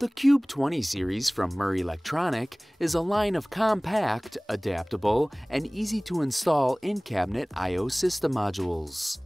The Cube 20 series from Murrelektronik is a line of compact, adaptable, and easy to install in-cabinet I.O. system modules.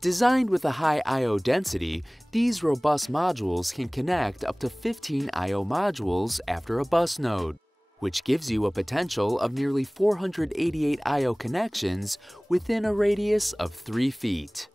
Designed with a high I.O. density, these robust modules can connect up to 15 I.O. modules after a bus node, which gives you a potential of nearly 488 I.O. connections within a radius of 3 feet.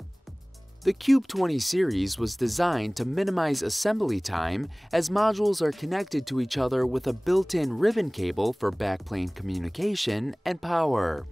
The Cube 20 series was designed to minimize assembly time as modules are connected to each other with a built-in ribbon cable for backplane communication and power.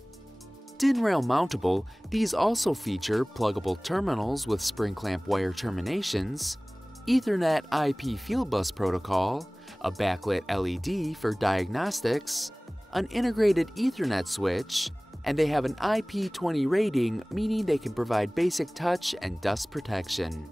DIN rail mountable, these also feature pluggable terminals with spring clamp wire terminations, Ethernet IP Fieldbus protocol, a backlit LED for diagnostics, an integrated Ethernet switch, and they have an IP20 rating, meaning they can provide basic touch and dust protection.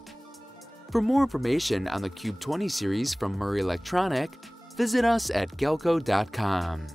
For more information on the Cube 20 series from Murrelektronik, visit us at galco.com.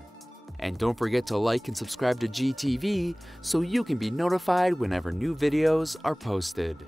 And don't forget to like and subscribe to GTV so you can be notified whenever new videos are posted.